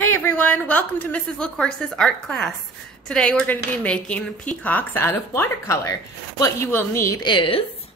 Hey everyone, welcome to Mrs. Lacourse's art class. Today we're going to be making peacocks out of watercolor. What you will need is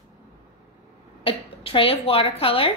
a tray of watercolor,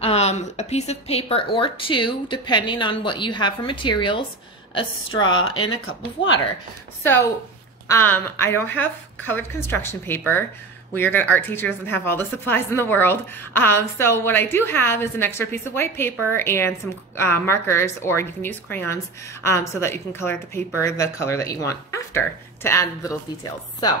um, a piece of paper or two, depending on what you have for materials, a straw, and a cup of water. So um, I don't have colored construction paper. Weird art teacher doesn't have all the supplies in the world. Um, so what I do have is an extra piece of white paper and some uh, markers, or you can use crayons, um, so that you can color the paper the color that you want after to add little details. So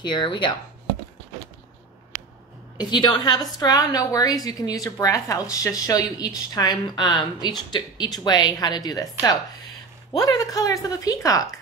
here we go. If you don't have a straw, no worries. You can use your breath. I'll just show you each time, um, each, each way how to do this. So what are the colors of a peacock?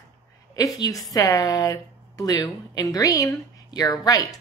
If you said blue and green, you're right.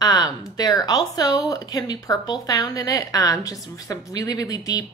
Um, there also can be purple found in it, um, just some really, really deep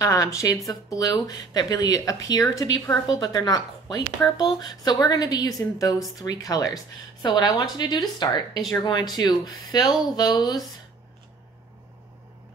um, shades of blue that really appear to be purple, but they're not quite purple. So we're going to be using those three colors. So what I want you to do to start is you're going to fill those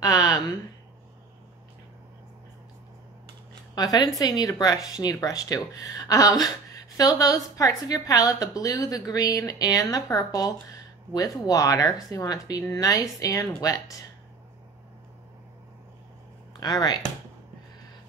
um, well, if I didn't say you need a brush, you need a brush too. Um, fill those parts of your palette, the blue, the green, and the purple, with water. So you want it to be nice and wet. All right.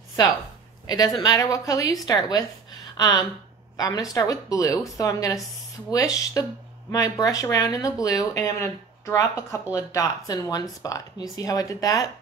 So it doesn't matter what color you start with. Um, I'm going to start with blue. So I'm going to swish the my brush around in the blue and I'm going to drop a couple of dots in one spot. You see how I did that?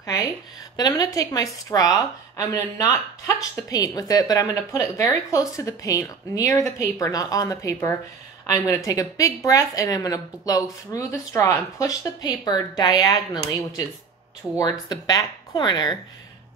Okay. Then I'm going to take my straw. I'm going to not touch the paint with it, but I'm going to put it very close to the paint, near the paper, not on the paper. I'm going to take a big breath and I'm going to blow through the straw and push the paper diagonally, which is towards the back corner,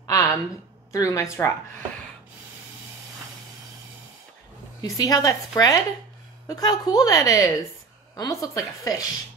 um, through my straw. You see how that spread? Look how cool that is. Almost looks like a fish.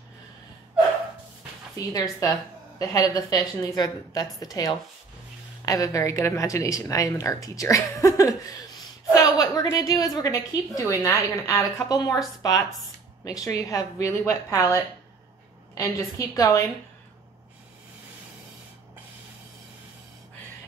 See, there's the, the head of the fish and these are, that's the tail. I have a very good imagination. I am an art teacher. So what we're going to do is we're going to keep doing that. You're going to add a couple more spots. Make sure you have really wet palette. And just keep going.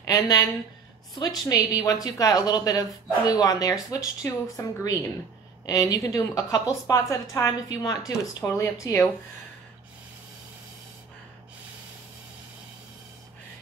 And then switch maybe, once you've got a little bit of blue on there, switch to some green. And you can do a couple spots at a time if you want to. It's totally up to you.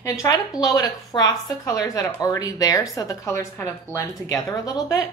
And try to blow it across the colors that are already there so the colors kind of blend together a little bit.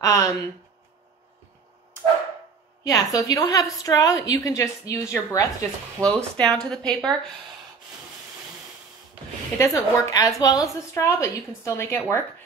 Um, yeah, so if you don't have a straw, you can just use your breath just close down to the paper. It doesn't work as well as a straw, but you can still make it work.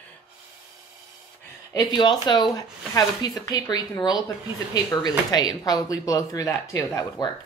If you also have a piece of paper, you can roll up a piece of paper really tight and probably blow through that too. That would work.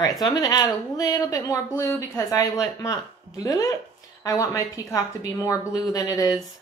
All right, so I'm going to add a little bit more blue because I let my I want my peacock to be more blue than it is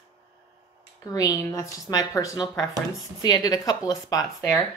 green. That's just my personal preference. See, I did a couple of spots there.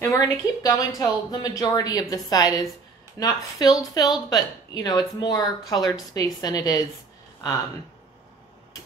And we're going to keep going till the majority of the side is not filled filled, but you know, it's more colored space than it is um,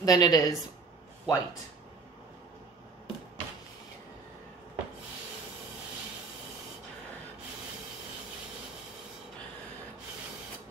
than it is white.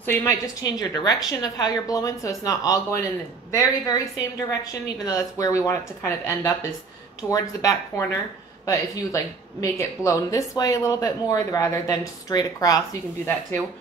So you might just change your direction of how you're blowing so it's not all going in the very, very same direction, even though that's where we want it to kind of end up is towards the back corner. But if you like make it blown this way a little bit more rather than straight across, you can do that too.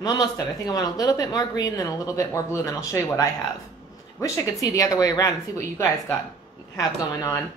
I'm almost done. I think I want a little bit more green, then a little bit more blue, and then I'll show you what I have. I wish I could see the other way around and see what you guys got have going on.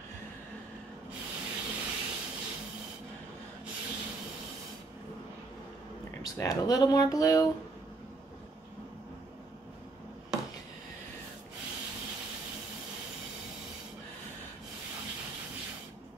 I'm just gonna add a little more blue.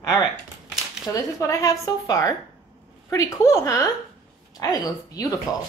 All right, so this is what I have so far. Pretty cool, huh? I think it looks beautiful.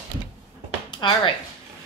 All right,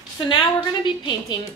so now we're gonna be painting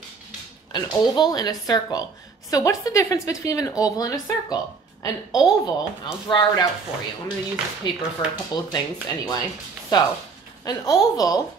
an oval and a circle. So what's the difference between an oval and a circle? An oval, I'll draw it out for you. I'm gonna use this paper for a couple of things anyway. So an oval,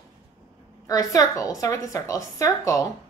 or a circle, we'll start with the circle. A circle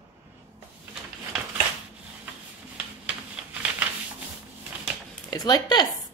is like this.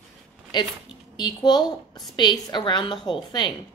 It's equal space around the whole thing.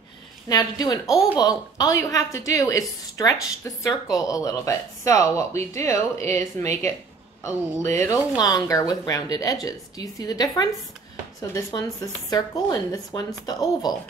Now to do an oval, all you have to do is stretch the circle a little bit. So what we do is make it a little longer with rounded edges. Do you see the difference? So this one's the circle and this one's the oval.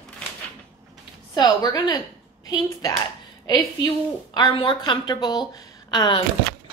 So we're gonna paint that. If you are more comfortable um,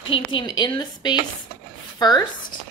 painting in the space first,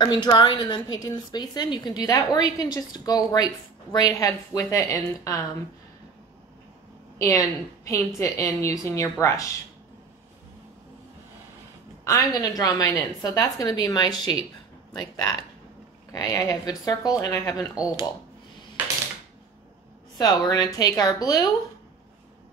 I mean drawing and then painting the space in, you can do that, or you can just go right right ahead with it and um, and paint it in using your brush. I'm going to draw mine in. So that's going to be my shape, like that. Okay, I have a circle and I have an oval. So we're going to take our blue,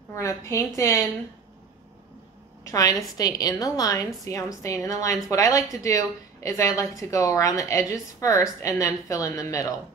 we're going to paint in, trying to stay in the lines. See how I'm staying in the lines? What I like to do is I like to go around the edges first and then fill in the middle.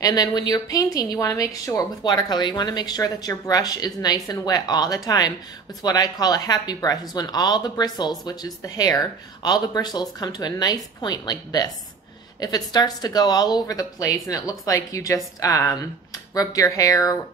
And then when you're painting, you want to make sure, with watercolor, you want to make sure that your brush is nice and wet all the time. It's what I call a happy brush, is when all the bristles, which is the hair, all the bristles come to a nice point like this. If it starts to go all over the place and it looks like you just um, rubbed your hair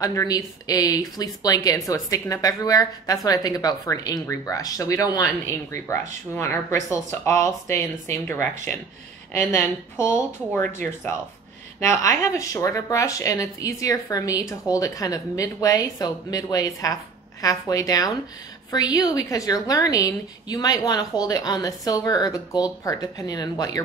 underneath a fleece blanket and so it's sticking up everywhere, that's what I think about for an angry brush. So we don't want an angry brush. We want our bristles to all stay in the same direction. And then pull towards yourself. Now I have a shorter brush and it's easier for me to hold it kind of midway, so midway is half halfway down. For you, because you're learning, you might want to hold it on the silver or the gold part depending on what your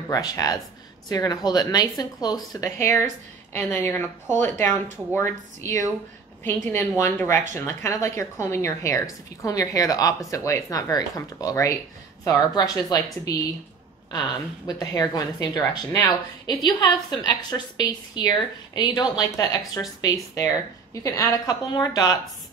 brush has. So you're going to hold it nice and close to the hairs and then you're going to pull it down towards you painting in one direction, like kind of like you're combing your hair. So if you comb your hair the opposite way, it's not very comfortable, right? So our brushes like to be um, with the hair going the same direction. Now, if you have some extra space here and you don't like that extra space there, you can add a couple more dots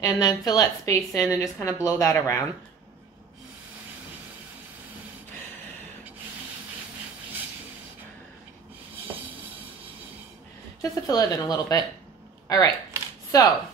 and then fill that space in and just kind of blow that around. Just to fill it in a little bit. All right, so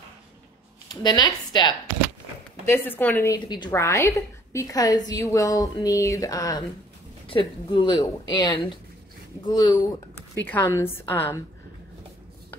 the next step, this is going to need to be dried because you will need um, to glue and glue becomes um,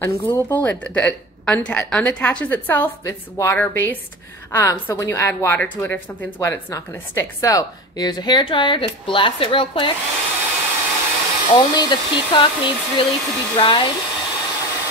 ungluable. It, it unattaches itself. It's water based. Um, so when you add water to it, if something's wet, it's not going to stick. So here's your hair dryer. Just blast it real quick. Only the peacock needs really to be dried.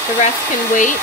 The rest can wait.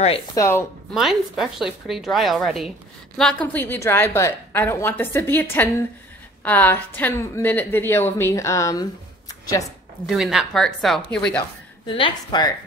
All right, so mine's actually pretty dry already. It's not completely dry, but I don't want this to be a 10, uh, 10 minute video of me um, just doing that part. So here we go. The next part,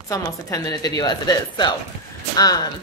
it's almost a 10 minute video as it is. So um,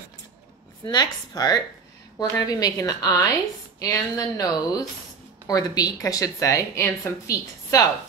next part, we're gonna be making the eyes and the nose, or the beak, I should say, and some feet. So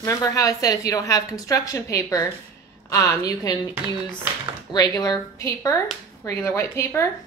remember how I said if you don't have construction paper, um, you can use regular paper, regular white paper.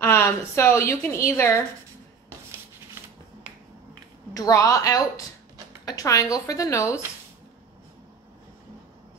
Um, so you can either draw out a triangle for the nose.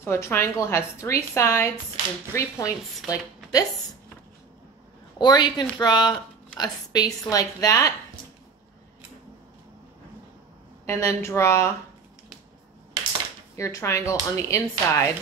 So a triangle has three sides and three points like this. Or you can draw a space like that and then draw your triangle on the inside.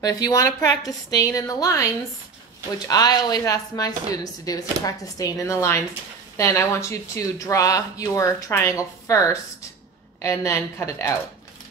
But if you want to practice staying in the lines, which I always ask my students to do is to practice staying in the lines, then I want you to draw your triangle first and then cut it out.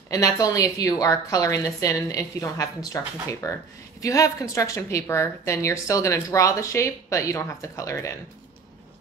And that's only if you are coloring this in and if you don't have construction paper. If you have construction paper, then you're still going to draw the shape, but you don't have to color it in.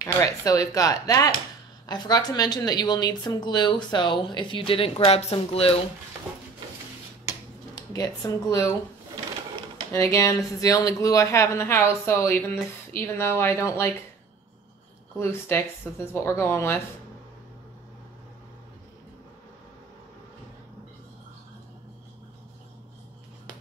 All right, so we've got that. I forgot to mention that you will need some glue, so if you didn't grab some glue, get some glue. And again, this is the only glue I have in the house, so even if, even though I don't like glue sticks, this is what we're going with.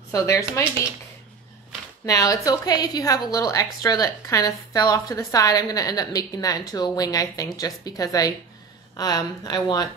So there's my beak. Now, it's okay if you have a little extra that kind of fell off to the side. I'm going to end up making that into a wing, I think, just because I Um, I want,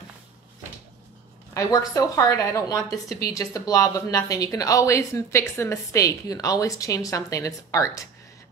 I work so hard, I don't want this to be just a blob of nothing. You can always fix a mistake. You can always change something. It's art.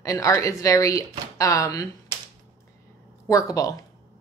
And art is very um, workable.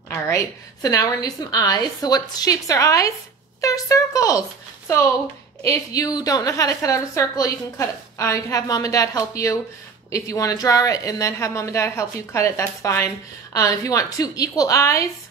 All right, so now we're gonna do some eyes. So what shapes are eyes? They're circles. So if you don't know how to cut out a circle, you can cut. Uh, you can have mom and dad help you. If you want to draw it and then have mom and dad help you cut it, that's fine. Uh, if you want two equal eyes,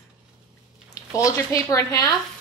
fold your paper in half.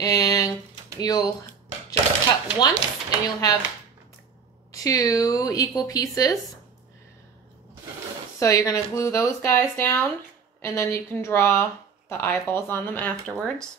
And you'll just cut once and you'll have two equal pieces. So you're going to glue those guys down and then you can draw the eyeballs on them afterwards.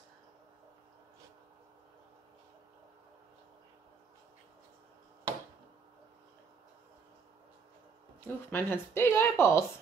Ooh, mine has big eyeballs.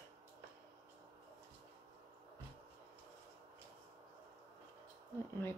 My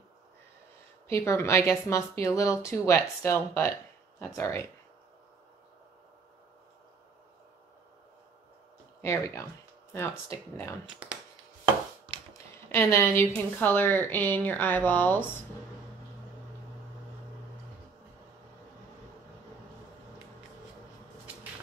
paper, I guess, must be a little too wet still, but that's all right. There we go. Now it's sticking down. And then you can color in your eyeballs.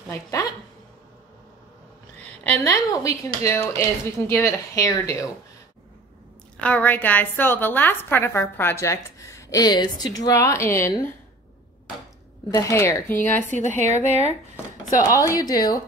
Like that. And then what we can do is we can give it a hairdo. All right, guys, so the last part of our project is to draw in the hair. Can you guys see the hair there? So all you do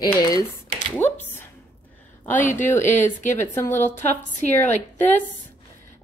is, whoops, all you do is give it some little tufts here like this,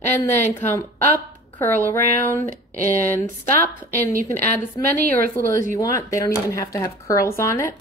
and then come up, curl around, and stop. And you can add as many or as little as you want. They don't even have to have curls on it.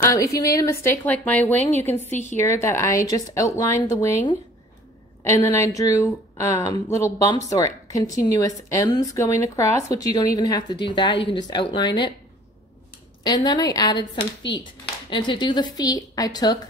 Um, if you made a mistake like my wing, you can see here that I just outlined the wing and then I drew um, little bumps or continuous M's going across, which you don't even have to do that. You can just outline it. And then I added some feet. And to do the feet, I took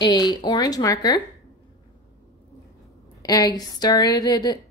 a orange marker. And I started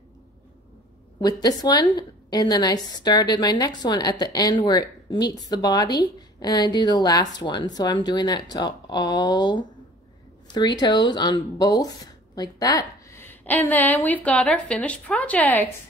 with this one, and then I started my next one at the end where it meets the body, and I do the last one. So I'm doing that to all three toes on both, like that. And then we've got our finished project.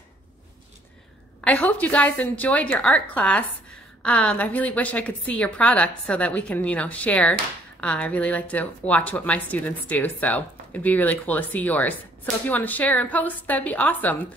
I hope you guys enjoyed your art class. Um, I really wish I could see your product so that we can, you know, share. Uh, I really like to watch what my students do, so it'd be really cool to see yours. So if you want to share and post, that'd be awesome.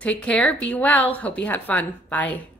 Take care, be well, hope you had fun. Bye.